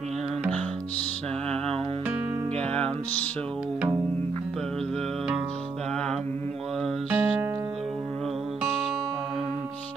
and sound and sober the time was the response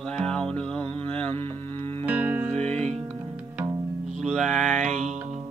louder than moving light.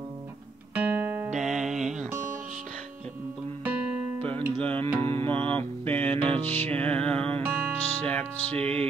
Them up in a sham. Sexy,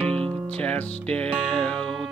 tested,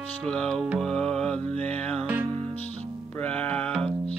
slower than sprouts.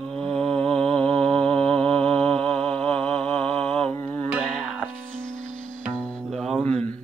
Oh, wrath, loving,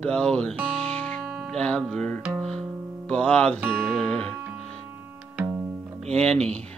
bellish, never bother any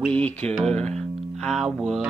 weaker I would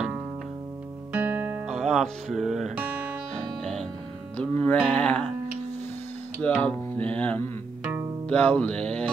offer, and the wrath of them bellish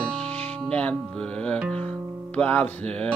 never bother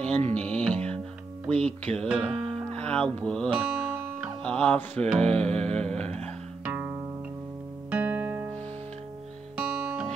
any weaker I would offer.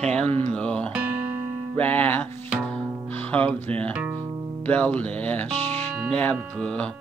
Wrath them bellish never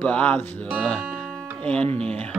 bothered any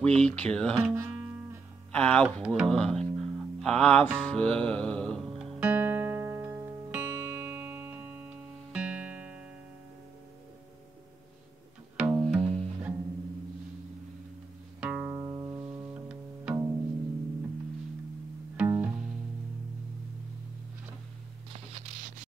weaker I would offer.